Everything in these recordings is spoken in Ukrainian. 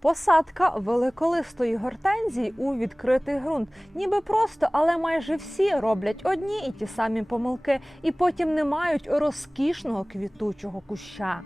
Посадка великолистої гортензії у відкритий ґрунт. Ніби просто, але майже всі роблять одні і ті самі помилки, і потім не мають розкішного квітучого куща.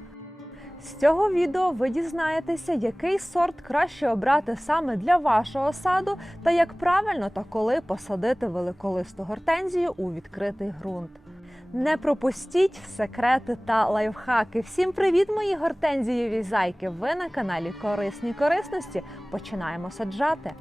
З цього відео ви дізнаєтеся, який сорт краще обрати саме для вашого саду, та як правильно та коли посадити великолисту гортензію у відкритий ґрунт. Не пропустіть секрети та лайфхаки. Всім привіт, мої гортензієві зайки! Ви на каналі Корисні корисності. Починаємо саджати.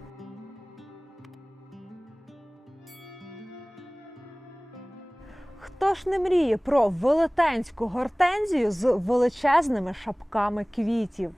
Хто ж не мріє про велетенську гортензію з величезними шапками квітів?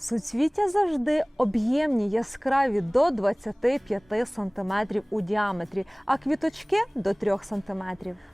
Суцвіття завжди об'ємні, яскраві до 25 см у діаметрі, а квіточки до 3 см.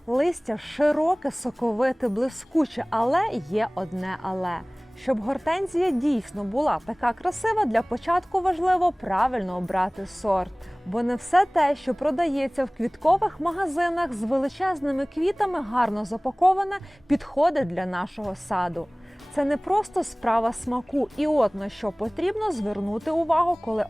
Листя широке, соковите, блискуче, але є одне але. Щоб гортензія дійсно була така красива, для початку важливо правильно обрати сорт. Бо не все те, що продається в квіткових магазинах з величезними квітами, гарно запаковане, підходить для нашого саду. Це не просто справа смаку, і от на що потрібно звернути увагу, коли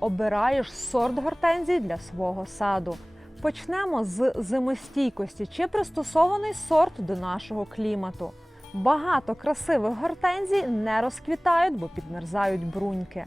обираєш сорт гортензій для свого саду. Почнемо з зимостійкості чи пристосований сорт до нашого клімату. Багато красивих гортензій не розквітають, бо підмерзають бруньки.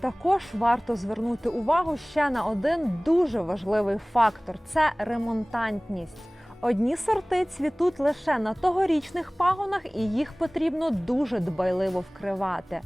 Також варто звернути увагу ще на один дуже важливий фактор це ремонтантність. Одні сорти цвітуть лише на тогорічних пагонах, і їх потрібно дуже дбайливо вкривати.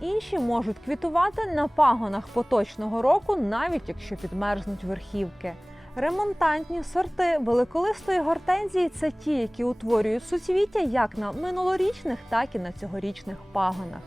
Інші можуть квітувати на пагонах поточного року, навіть якщо підмерзнуть верхівки. Ремонтантні сорти великолистої гортензії це ті, які утворюють суцвіття як на минулорічних, так і на цьогорічних пагонах.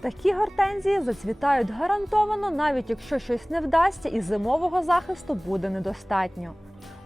Такі гортензії зацвітають гарантовано, навіть якщо щось не вдасться і зимового захисту буде недостатньо.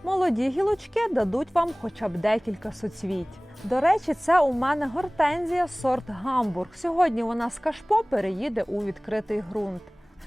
Молоді гілочки дадуть вам хоча б декілька суцвіть. До речі, це у мене гортензія сорт Гамбург. Сьогодні вона з кашпо переїде у відкритий ґрунт.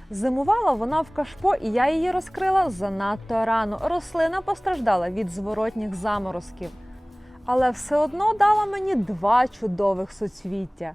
Зимувала вона в кашпо, і я її розкрила занадто рано. Рослина постраждала від зворотніх заморозків. Але все одно дала мені два чудових суцвіття.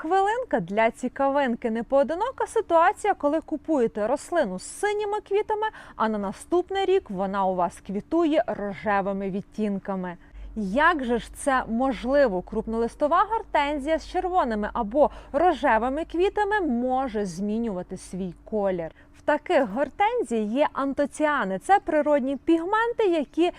Хвилинка для цікавинки непоодинока ситуація, коли купуєте рослину з синіми квітами, а на наступний рік вона у вас квітує рожевими відтінками. Як же ж це можливо? Крупнолистова гортензія з червоними або рожевими квітами може змінювати свій колір. В таких гортензій є антоціани. Це природні пігменти, які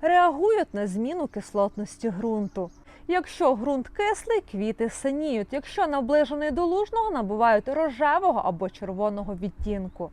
реагують на зміну кислотності ґрунту. Якщо ґрунт кислий, квіти синіють. Якщо наближений до лужного, набувають рожевого або червоного відтінку.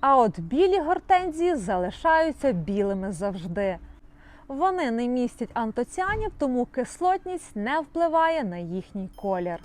А от білі гортензії залишаються білими завжди. Вони не містять антоціанів, тому кислотність не впливає на їхній колір.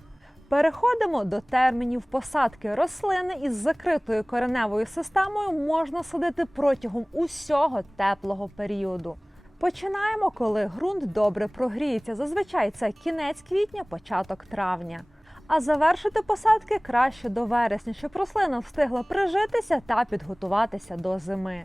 Переходимо до термінів посадки. Рослини із закритою кореневою системою можна садити протягом усього теплого періоду. Починаємо, коли ґрунт добре прогріється. Зазвичай це кінець квітня, початок травня. А завершити посадки краще до вересня, щоб рослина встигла прижитися та підготуватися до зими.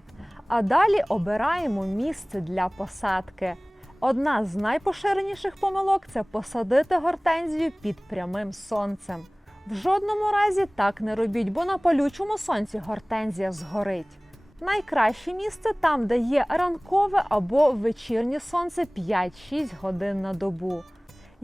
А далі обираємо місце для посадки. Одна з найпоширеніших помилок це посадити гортензію під прямим сонцем. В жодному разі так не робіть, бо на палючому сонці гортензія згорить. Найкраще місце там, де є ранкове або вечірнє сонце 5-6 годин на добу.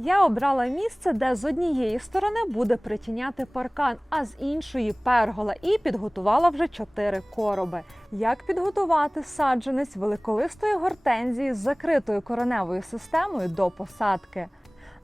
Я обрала місце, де з однієї сторони буде притіняти паркан, а з іншої пергола, і підготувала вже чотири короби. Як підготувати саджанець великолистої гортензії з закритою кореневою системою до посадки?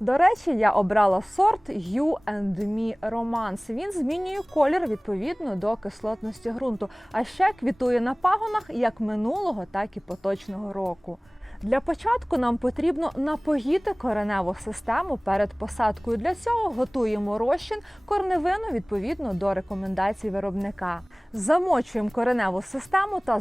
До речі, я обрала сорт You and Me Romance. Він змінює колір відповідно до кислотності ґрунту, а ще квітує на пагонах як минулого, так і поточного року. Для початку нам потрібно напоїти кореневу систему перед посадкою. Для цього готуємо розчин корневину відповідно до рекомендацій виробника. Замочуємо кореневу систему та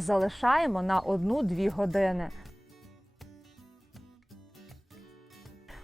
залишаємо на 1-2 години.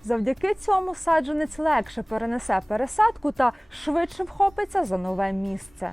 Завдяки цьому саджанець легше перенесе пересадку та швидше вхопиться за нове місце.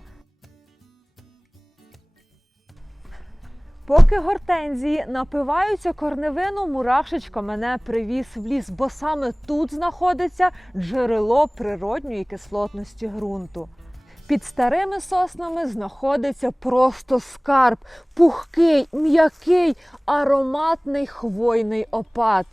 Поки гортензії напиваються корневину, мурашечка мене привіз в ліс, бо саме тут знаходиться джерело природньої кислотності ґрунту. Під старими соснами знаходиться просто скарб, пухкий, м'який, ароматний хвойний опад.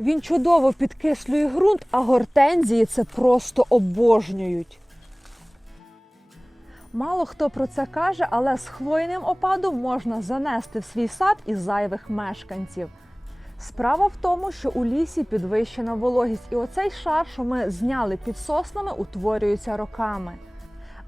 Він чудово підкислює ґрунт, а гортензії це просто обожнюють. Мало хто про це каже, але з хвойним опадом можна занести в свій сад із зайвих мешканців. Справа в тому, що у лісі підвищена вологість, і оцей шар, що ми зняли під соснами, утворюється роками.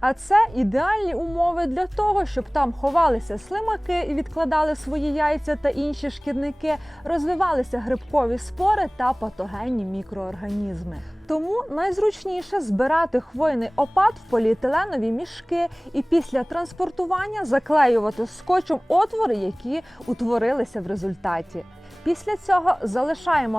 А це ідеальні умови для того, щоб там ховалися слимаки і відкладали свої яйця та інші шкідники, розвивалися грибкові спори та патогенні мікроорганізми. Тому найзручніше збирати хвойний опад в поліетиленові мішки і після транспортування заклеювати скотчем отвори, які утворилися в результаті. Після цього залишаємо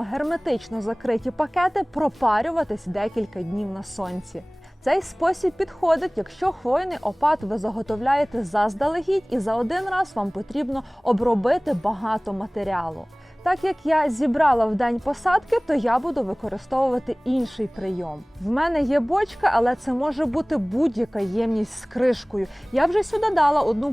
герметично закриті пакети пропарюватись декілька днів на сонці. Цей спосіб підходить, якщо хвойний опад ви заготовляєте заздалегідь, і за один раз вам потрібно обробити багато матеріалу. Так як я зібрала в день посадки, то я буду використовувати інший прийом. В мене є бочка, але це може бути будь-яка ємність з кришкою. Я вже сюди дала одну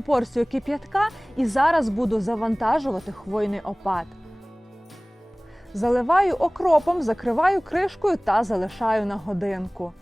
порцію кип'ятка і зараз буду завантажувати хвойний опад. Заливаю окропом, закриваю кришкою та залишаю на годинку.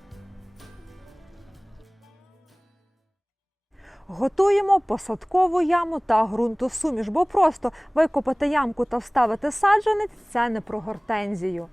Готуємо посадкову яму та ґрунтосуміш, бо просто викопати ямку та вставити саджанець це не про гортензію.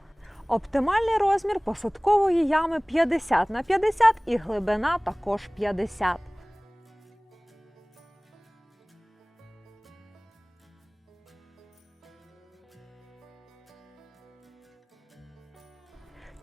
Оптимальний розмір посадкової ями 50 на 50 і глибина також 50.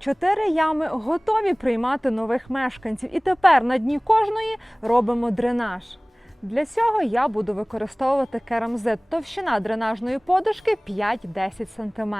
Чотири ями готові приймати нових мешканців, і тепер на дні кожної робимо дренаж. Для цього я буду використовувати керамзит. Товщина дренажної подушки 5-10 см.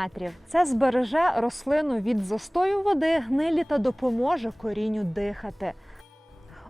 Це збереже рослину від застою води, гнилі та допоможе корінню дихати.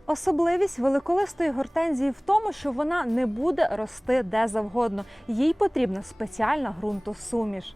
Особливість великолистої гортензії в тому, що вона не буде рости де завгодно. Їй потрібна спеціальна ґрунтосуміш.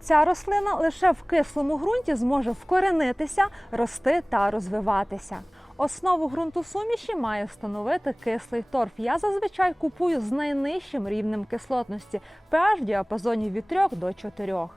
Ця рослина лише в кислому ґрунті зможе вкоренитися, рости та розвиватися. Основу ґрунтосуміші має становити кислий торф. Я зазвичай купую з найнижчим рівнем кислотності pH в діапазоні від 3 до 4.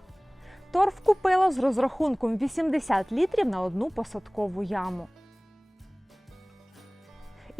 Торф купила з розрахунком 80 літрів на одну посадкову яму.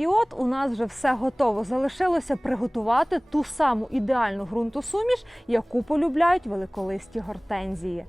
І от у нас вже все готово. Залишилося приготувати ту саму ідеальну ґрунтосуміш, яку полюбляють великолисті гортензії.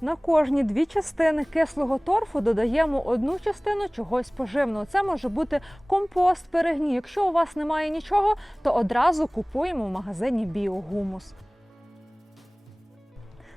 На кожні дві частини кислого торфу додаємо одну частину чогось поживного. Це може бути компост, перегній. Якщо у вас немає нічого, то одразу купуємо в магазині біогумус.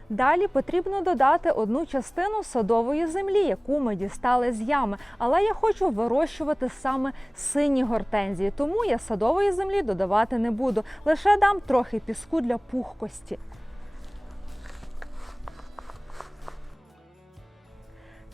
Далі потрібно додати одну частину садової землі, яку ми дістали з ями. Але я хочу вирощувати саме сині гортензії, тому я садової землі додавати не буду. Лише дам трохи піску для пухкості.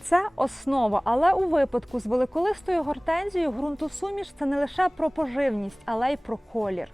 Це основа, але у випадку з великолистою гортензією ґрунтосуміш це не лише про поживність, але й про колір.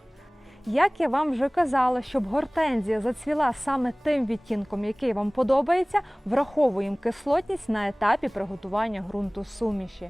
Як я вам вже казала, щоб гортензія зацвіла саме тим відтінком, який вам подобається, враховуємо кислотність на етапі приготування ґрунту суміші.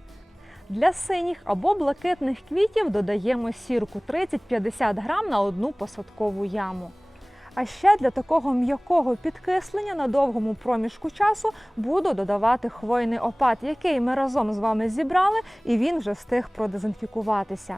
Для синіх або блакитних квітів додаємо сірку 30-50 грам на одну посадкову яму. А ще для такого м'якого підкислення на довгому проміжку часу буду додавати хвойний опад, який ми разом з вами зібрали, і він вже встиг продезінфікуватися.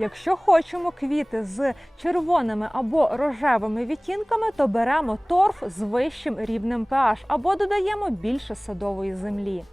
Якщо хочемо квіти з червоними або рожевими відтінками, то беремо торф з вищим рівнем pH або додаємо більше садової землі.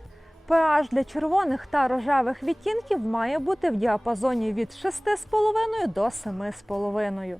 pH для червоних та рожевих відтінків має бути в діапазоні від 6,5 до 7,5.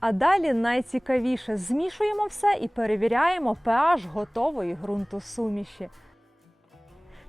А далі найцікавіше змішуємо все і перевіряємо pH готової ґрунтосуміші.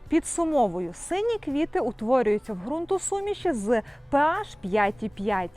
Підсумовую, сині квіти утворюються в ґрунтосуміші з pH 5,5.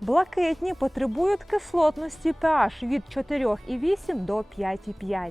Блакитні потребують кислотності pH від 4,8 до 5,5.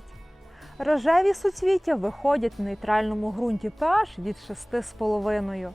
Рожеві суцвіття виходять в нейтральному ґрунті pH від 6,5.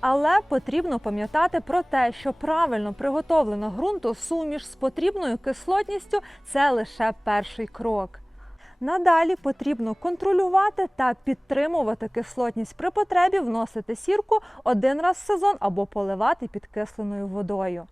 Але потрібно пам'ятати про те, що правильно приготовлена ґрунтосуміш з потрібною кислотністю це лише перший крок. Надалі потрібно контролювати та підтримувати кислотність при потребі, вносити сірку один раз в сезон або поливати підкисленою водою.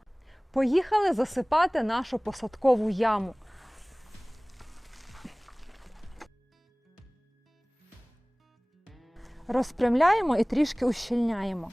Поїхали засипати нашу посадкову яму. Розпрямляємо і трішки ущільняємо.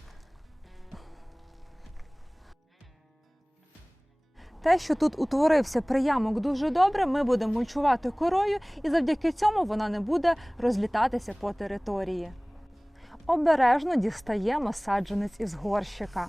Те, що тут утворився приямок дуже добре, ми будемо мульчувати корою, і завдяки цьому вона не буде розлітатися по території. Обережно дістаємо саджанець із горщика.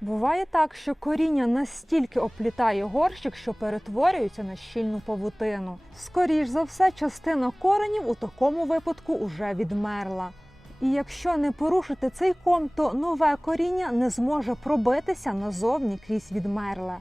Буває так, що коріння настільки оплітає горщик, що перетворюється на щільну павутину. Скоріш за все, частина коренів у такому випадку уже відмерла. І якщо не порушити цей ком, то нове коріння не зможе пробитися назовні крізь відмерле.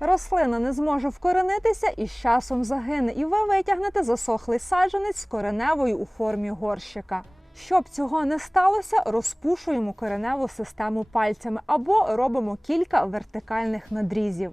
Рослина не зможе вкоренитися і з часом загине, і ви витягнете засохлий саджанець з кореневою у формі горщика. Щоб цього не сталося, розпушуємо кореневу систему пальцями або робимо кілька вертикальних надрізів.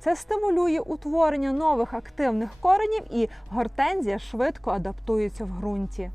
Це стимулює утворення нових активних коренів і гортензія швидко адаптується в ґрунті.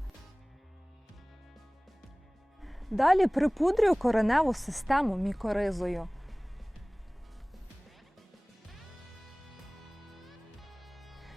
Далі припудрюю кореневу систему мікоризою.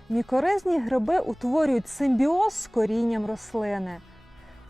Мікоризні гриби утворюють симбіоз з корінням рослини.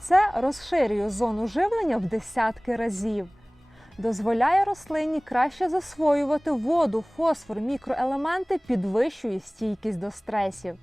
Це розширює зону живлення в десятки разів. Дозволяє рослині краще засвоювати воду, фосфор, мікроелементи, підвищує стійкість до стресів.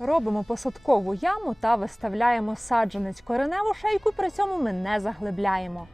Робимо посадкову яму та виставляємо саджанець кореневу шейку, при цьому ми не заглибляємо.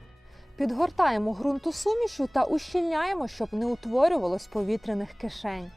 Підгортаємо ґрунту сумішу та ущільняємо, щоб не утворювалось повітряних кишень.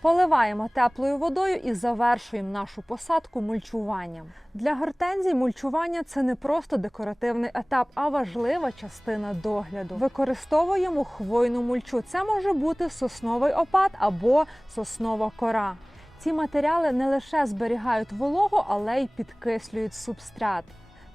Поливаємо теплою водою і завершуємо нашу посадку мульчуванням. Для гортензій мульчування це не просто декоративний етап, а важлива частина догляду. Використовуємо хвойну мульчу. Це може бути сосновий опад або соснова кора. Ці матеріали не лише зберігають вологу, але й підкислюють субстрат.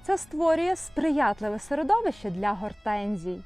Це створює сприятливе середовище для гортензій.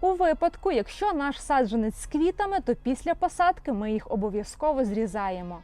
У випадку, якщо наш саджанець з квітами, то після посадки ми їх обов'язково зрізаємо.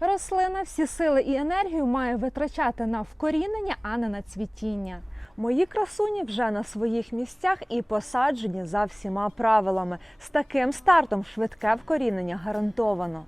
Рослина всі сили і енергію має витрачати на вкорінення, а не на цвітіння. Мої красуні вже на своїх місцях і посаджені за всіма правилами. З таким стартом швидке вкорінення гарантовано.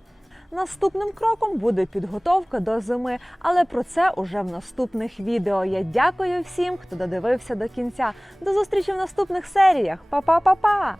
Наступним кроком буде підготовка до зими, але про це уже в наступних відео. Я дякую всім, хто додивився до кінця. До зустрічі в наступних серіях. Па-па-па-па!